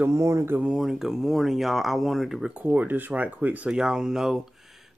good morning, good morning, good morning, y'all. I wanted to record this right quick so y'all know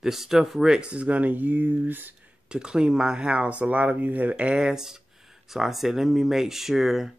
the stuff Rex is going to use to clean my house. A lot of you have asked, so I said, let me make sure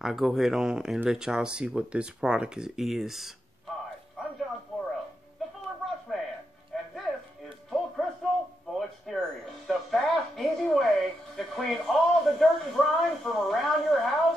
I go ahead on and let y'all see what this product is. Hi, I'm John Florell, the Fuller Brush Man, and this is Full Crystal Full Exterior. The fast, easy way to clean all the dirt and grime from around your house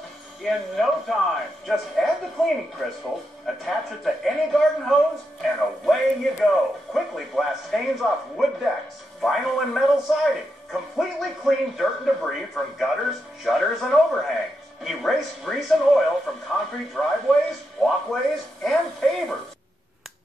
in no time. Just add the cleaning crystals, attach it to any garden hose, and away you go. Quickly blast stains off wood decks, vinyl and metal siding. Completely clean dirt and debris from gutters, shutters, and overhangs. Erase grease and oil from concrete driveways, walkways, and pavers.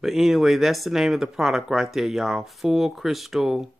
But anyway, that's the name of the product right there, y'all. Full Crystal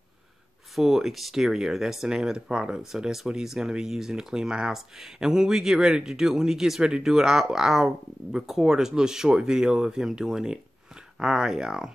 full exterior. That's the name of the product. So that's what he's going to be using to clean my house. And when we get ready to do it, when he gets ready to do it, I'll, I'll record a little short video of him doing it. All right, y'all.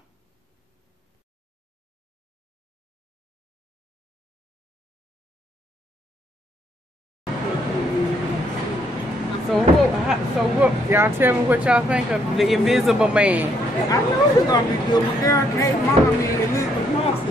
So what? So what? Y'all tell me what y'all think of the Invisible Man. I know it's gonna be good. When girl came on me and Elisabeth Moss.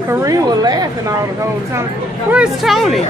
Kareem was laughing all the whole time. Where's Tony?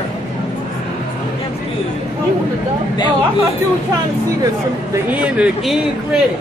Oh, I thought you were trying to see the some, the end of the end credit.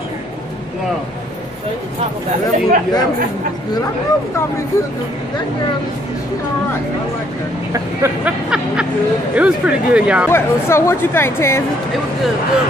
No. That movie, that movie was good. I know it's gonna be good. 'cause That girl is she alright. I like her. It was pretty good, y'all. What, so what you think, Tansy? It was good, good,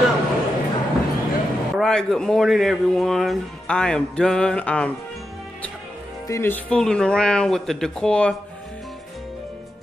good. All right, good morning, everyone. I am done. I'm finished fooling around with the decor.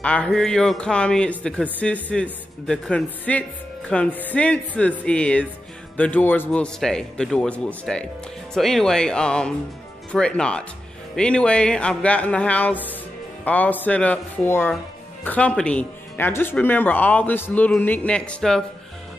I hear your comments. The consensus, the consensus, consensus is the doors will stay. The doors will stay. So anyway, um, fret not. But anyway, I've gotten the house all set up for company. Now just remember all this little knickknack stuff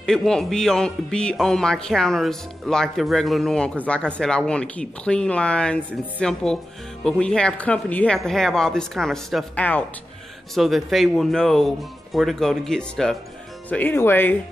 it won't be on be on my counters like the regular norm because like I said I want to keep clean lines and simple. But when you have company you have to have all this kind of stuff out so that they will know where to go to get stuff. So anyway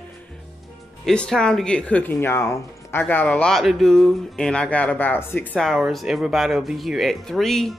it's time to get cooking y'all. I got a lot to do and I got about six hours. Everybody will be here at three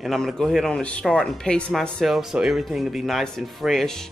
and I'm gonna go ahead on and start and pace myself so everything will be nice and fresh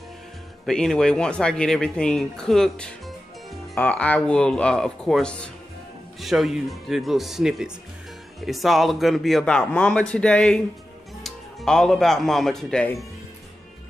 but anyway, once I get everything cooked, uh, I will, uh, of course, show you the little snippets. It's all going to be about Mama today. All about Mama today.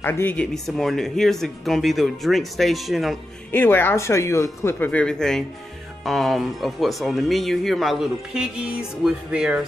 I did get me some more new. Here's going to be the drink station. Um, anyway, I'll show you a clip of everything um, of what's on the menu. Here my little piggies with their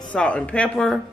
salt and pepper.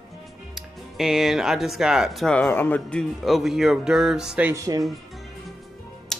And I just got, uh, I'm going to do over here hors d'oeuvre Station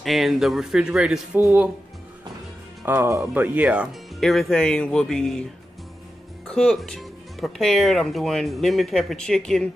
and the refrigerator's full. Uh, but yeah, everything will be cooked, prepared. I'm doing lemon pepper chicken,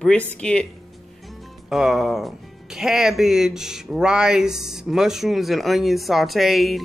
brisket, uh, cabbage, rice, mushrooms and onions sauteed.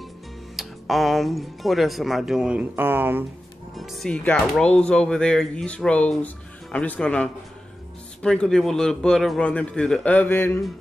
Um, what else am I doing? Um, see, got rolls over there, yeast rolls. I'm just gonna sprinkle them with a little butter, run them through the oven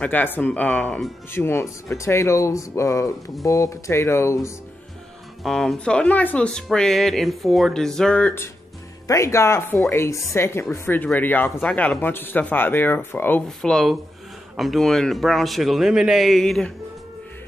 I got some, um, she wants potatoes, uh, boiled potatoes. Um, so a nice little spread. And for dessert, thank God for a second refrigerator, y'all, because I got a bunch of stuff out there for overflow. I'm doing brown sugar lemonade.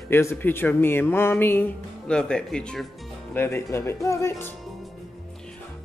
There's a picture of me and mommy. Love that picture. Love it, love it, love it.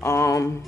Um,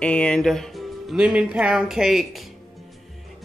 and lemon pound cake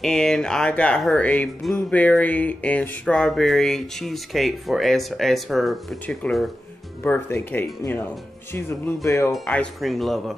and I got her a blueberry and strawberry cheesecake for as as her particular birthday cake. You know, she's a bluebell ice cream lover.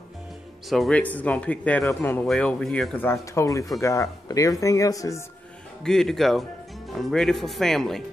So Rex is gonna pick that up on the way over here because I totally forgot. But everything else is good to go. I'm ready for family.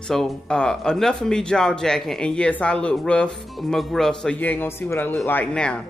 So uh, enough of me jaw jacking. And yes, I look rough, McGruff, so you ain't gonna see what I look like now.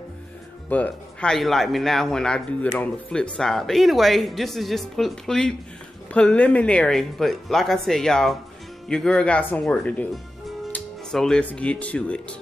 But how you like me now when I do it on the flip side. But anyway, this is just pre preliminary. But like I said, y'all, your girl got some work to do. So let's get to it.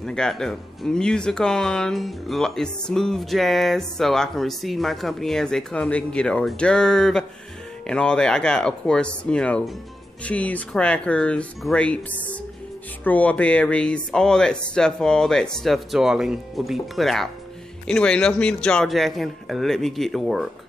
And I got the music on. It's smooth jazz, so I can receive my company as they come. They can get an hors d'oeuvre and all that. I got, of course, you know, cheese crackers, grapes, strawberries, all that stuff, all that stuff, darling, will be put out. Anyway, enough of me jaw jacking and let me get to work.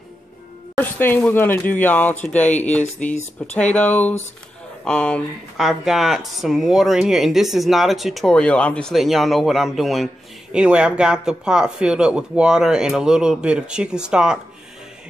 First thing we're gonna do, y'all, today is these potatoes. Um, I've got some water in here, and this is not a tutorial. I'm just letting y'all know what I'm doing. Anyway, I've got the pot filled up with water and a little bit of chicken stock.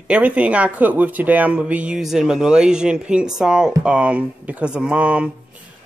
Everything I cook with today, I'm going to be using Malaysian pink salt um, because of mom.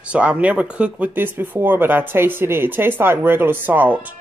So I've never cooked with this before, but I tasted it. It tastes like regular salt.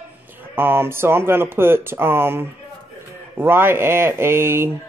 Um, so I'm going to put um, right at a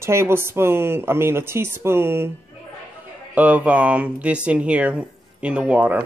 tablespoon, I mean a teaspoon of um, this in here in the water.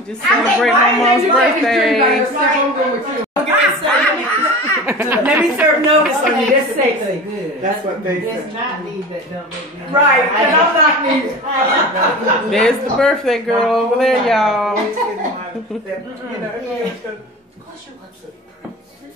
Just celebrate my mom's birthday. Let me serve notice on you. That's sexy. That's what they It's say. not me that don't make me. Right, and I'm not me. There's the birthday girl over there, y'all.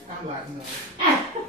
I'm like, no.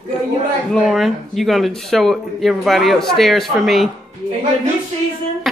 Girl, you like Lauren, you gonna show everybody upstairs for me? In your new season?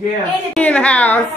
Yeah. In the house.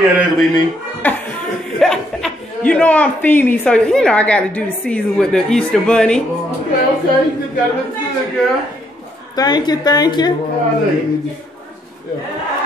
Yeah, that'll be me. You know I'm Feeny, so you know I got to do the season with the Easter Bunny. Okay, okay, you just gotta look good, girl. Thank you, thank you. Look. Yeah.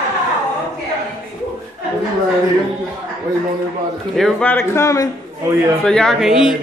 We right here, just waiting on everybody. Everybody coming. Oh yeah. So y'all can eat.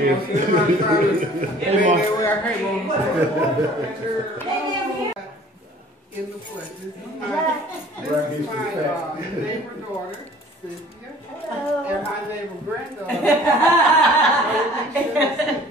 In the flesh. This is my, this is my uh, neighbor daughter, Cynthia, and my neighbor granddaughter.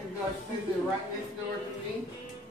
She's sitting right next door to me.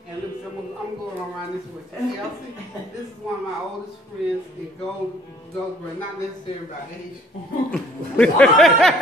And look, I'm, I'm going around this way. So Elsie, this is one of my oldest friends in Gold, Goldsboro, not necessarily by age.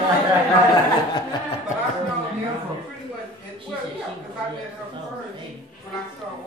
But I've known Elsie pretty much, and well, yeah, because I met her first when I started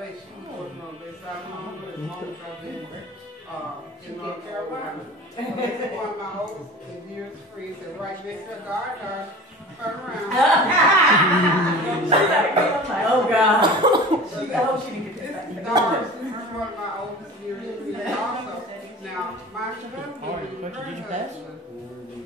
working out on base. She was working on so I've as long as uh, in North Carolina. This is one of my oldest and dearest and right next to her, Gardner, turn around. Oh, God. I hope she didn't get. This is Doris, one of my oldest friends also. Now, my husband,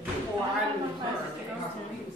before I knew her,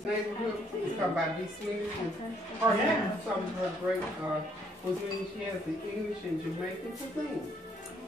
neighborhood, come by D. Sweeney, and her, yeah. some of her great, uh, cuisine, she has the English and Jamaican cuisine.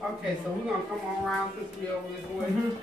Okay, so we're gonna come on around since we over this way.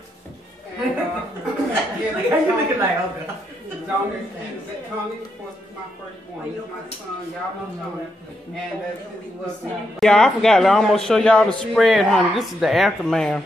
And, uh, yeah, you looking like, oh, God. Tony, that Tony, of course, is my firstborn. He's my son. Y'all know Tony. And that's his lovely. Yeah, I forgot to almost show y'all the spread, honey. This is the aftermath.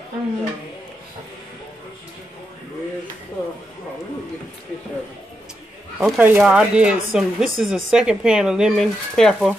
Okay, y'all, I did some, this is a second pan of lemon pepper.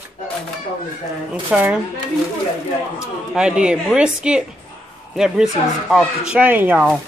Okay. I did brisket. That brisket is off the chain, y'all.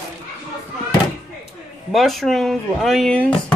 Mushrooms with onions.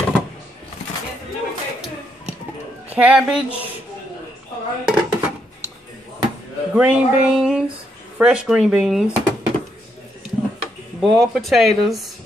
cabbage, green beans, fresh green beans, boiled potatoes,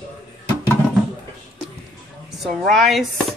some rice.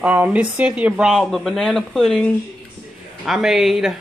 Um, Miss Cynthia brought the banana pudding. I made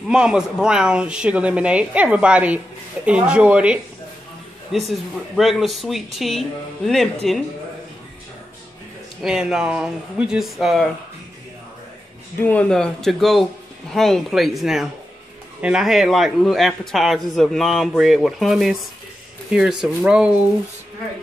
Mama's brown sugar lemonade. Everybody enjoyed it. This is regular sweet tea, Lipton. And um, we just uh, doing the to-go home plates now. And I had like little appetizers of naan bread with hummus. Here's some rolls. Hey,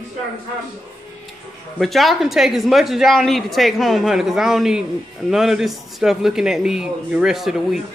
But y'all can take as much as y'all need to take home, honey, because I don't need none of this stuff looking at me the rest of the week.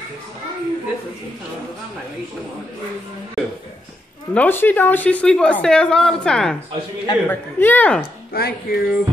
No, she don't. She sleep upstairs all the time. Oh, she be here. Yeah. Thank you.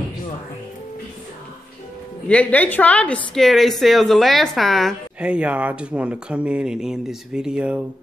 Yeah, they tried to scare themselves the last time. Hey y'all, I just wanted to come in and end this video.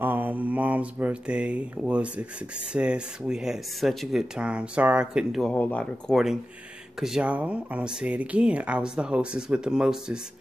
Um, Mom's birthday was a success. We had such a good time. Sorry I couldn't do a whole lot of recording. Cause y'all, I'm gonna say it again. I was the hostess with the mostest.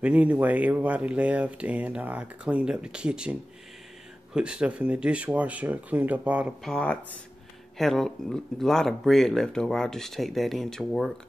But anyway, everybody left and uh, I cleaned up the kitchen. Put stuff in the dishwasher, cleaned up all the pots. Had a lot of bread left over. I'll just take that into work.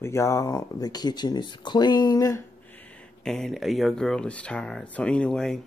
But y'all, the kitchen is clean and your girl is tired. So anyway,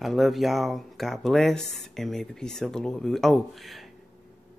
I love y'all. God bless and may the peace of the Lord be Oh,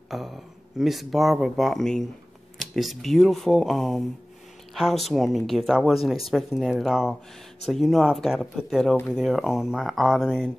uh, Miss Barbara bought me this beautiful um, housewarming gift. I wasn't expecting that at all. So you know I've got to put that over there on my ottoman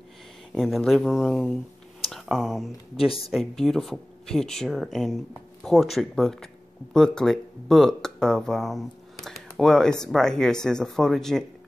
in the living room. Um, just a beautiful picture and portrait book booklet book of um well it's right here it says a photo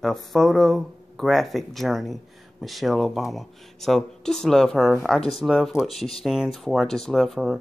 a photographic journey Michelle Obama. So just love her. I just love what she stands for. I just love her.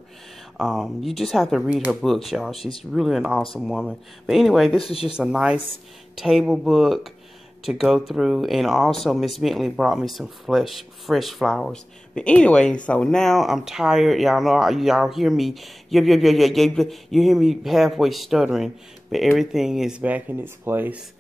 Um you just have to read her books y'all. She's really an awesome woman. But anyway this is just a nice table book to go through. And also Miss Bentley brought me some fresh fresh flowers. But anyway so now I'm tired. Y'all know y'all hear me. Yep, yep, yep, yep, yep, you hear me halfway stuttering. But everything is back in its place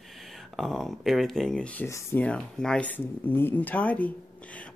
um, everything is just you know nice and neat and tidy.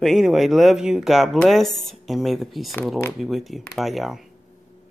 But anyway love you. God bless and may the peace of the Lord be with you. Bye y'all